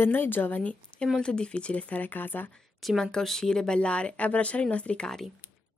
Per noi giovani è molto difficile stare a casa, ci manca uscire, ballare e abbracciare i nostri cari.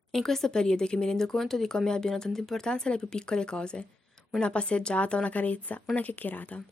È in questo periodo che mi rendo conto di come abbiano tanta importanza le più piccole cose. Una passeggiata, una carezza, una chiacchierata.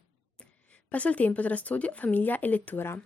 Passo il tempo tra studio, famiglia e lettura.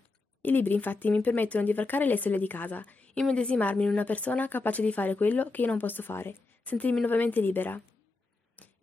I libri infatti mi permettono di varcare le sole di casa, immedesimarmi in una persona capace di fare quello che io non posso fare, sentirmi nuovamente libera.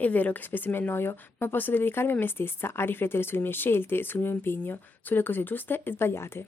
È vero che spesso mi annoio, ma posso dedicarmi a me stessa, a riflettere sulle mie scelte, sul mio impegno, sulle cose giuste e sbagliate.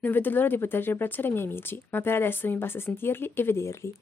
Non vedo l'ora di poter riabbracciare i miei amici, ma per adesso mi basta sentirli e vederli.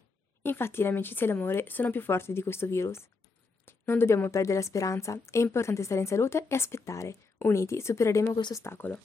Infatti l'amicizia e l'amore sono più forti di questo virus. Non dobbiamo perdere la speranza, è importante stare in salute e aspettare. Uniti supereremo questo ostacolo.